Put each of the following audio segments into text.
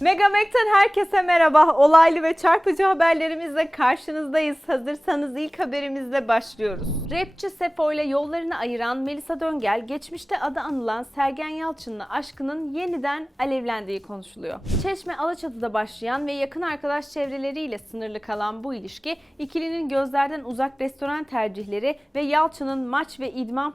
Megamek'ten herkese merhaba. Olaylı ve çarpıcı haberlerimizle karşınızdayız. Hazırsanız ilk haberimizle başlıyoruz. Rapçi Sefo ile yollarını ayıran Melisa Döngel, geçmişte adı anılan Sergen Yalçın'la aşkının yeniden alevlendiği konuşuluyor. Çeşme Alaçatı'da başlayan ve yakın arkadaş çevreleriyle sınırlı kalan bu ilişki, ikilinin gözlerden uzak restoran tercihleri ve Yalçın'ın maç ve idman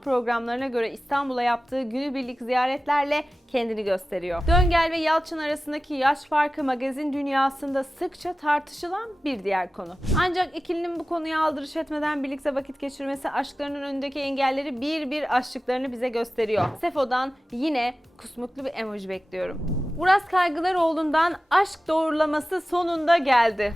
programlarına göre İstanbul'a yaptığı günübirlik ziyaretlerle kendini gösteriyor. Döngel ve Yalçın arasındaki yaş farkı magazin dünyasında sıkça tartışılan bir diğer konu. Ancak ikilinin bu konuya aldırış etmeden birlikte vakit geçirmesi aşklarının önündeki engelleri bir bir aştıklarını bize gösteriyor. Sefo'dan yine kusmuklu bir emoji bekliyorum. Uras Kaygılaroğlu'ndan aşk doğrulaması sonunda geldi.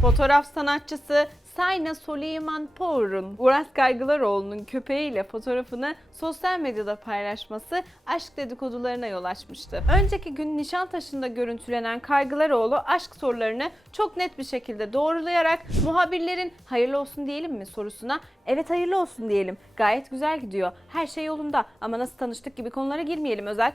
Fotoğraf sanatçısı Sayna Süleyman Power'un Uras Kaygılaroğlu'nun köpeğiyle fotoğrafını sosyal medyada paylaşması aşk dedikodularına yol açmıştı. Önceki gün Nişantaşı'nda görüntülenen Kaygılaroğlu aşk sorularını çok net bir şekilde doğrulayarak muhabirlerin hayırlı olsun diyelim mi sorusuna evet hayırlı olsun diyelim. Gayet güzel gidiyor. Her şey yolunda ama nasıl tanıştık gibi konulara girmeyelim. Özel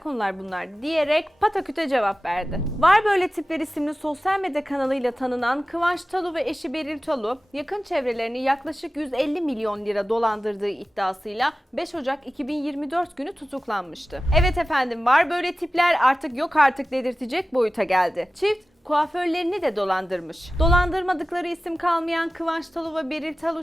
konular bunlar diyerek pataküte cevap verdi. Var böyle tipler isimli sosyal medya kanalıyla tanınan Kıvanç Talu ve eşi Beril Talu yakın çevrelerini yaklaşık 150 milyon lira dolandırdığı iddiasıyla 5 Ocak 2024 günü tutuklanmıştı. Evet efendim var böyle tipler artık yok artık dedirtecek boyuta geldi. Çift kuaförlerini de dolandırmış. Dolandırmadıkları isim kalmayan Kıvanç Talu ve Beril Talu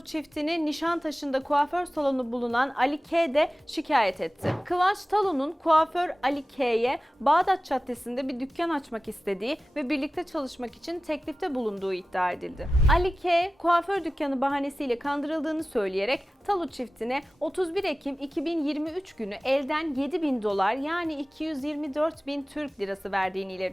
çiftini Nişantaşı'nda kuaför salonu bulunan Ali K de şikayet etti. Kıvanç Talu'nun kuaför Ali K'ye Bağdat Caddesi'nde bir dükkan açmak istediği ve birlikte çalışmak için teklifte bulunduğu iddia edildi. Ali K, kuaför dükkanı bahanesiyle kandırıldığını söyleyerek Talu çiftine 31 Ekim 2023 günü elden 7 bin dolar yani 224 bin Türk lirası verdiğini ileri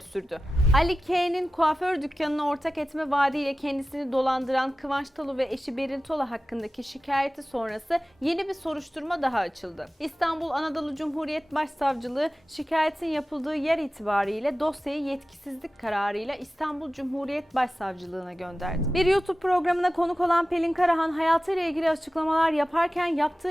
sürdü. Ali K'nin kuaför dükkanına ortak etme vaadiyle kendisini dolandıran Kıvanç Talu ve eşi Beril Tola hakkındaki şikayeti sonrası yeni bir soruşturma daha açıldı. İstanbul Anadolu Cumhuriyet Başsavcılığı şikayetin yapıldığı yer itibariyle dosyayı yetkisizlik kararıyla İstanbul Cumhuriyet Başsavcılığına gönderdi. Bir YouTube programına konuk olan Pelin Karahan hayatıyla ilgili açıklamalar yaparken yaptığı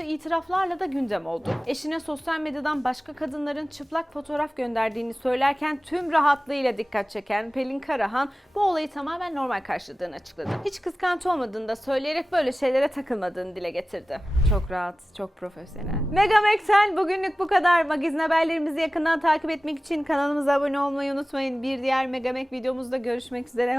itiraflarla da gündem oldu. Eşine sosyal medyadan başka kadınların çıplak fotoğraf gönderdiğini söylerken tüm rahatlığıyla dikkat çeken Pelin Karahan bu olayı tamamen normal karşıladığını açıkladı. Hiç kıskanç olmadığını da söyleyerek böyle şeylere takılmadığını dile getirdi. Çok rahat, çok profesyonel. Megamex'ten bugünlük bu kadar. Magazin haberlerimizi yakından takip etmek için kanalımıza abone olmayı unutmayın. Bir diğer Megamek videomuzda görüşmek üzere.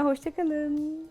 Hoşçakalın.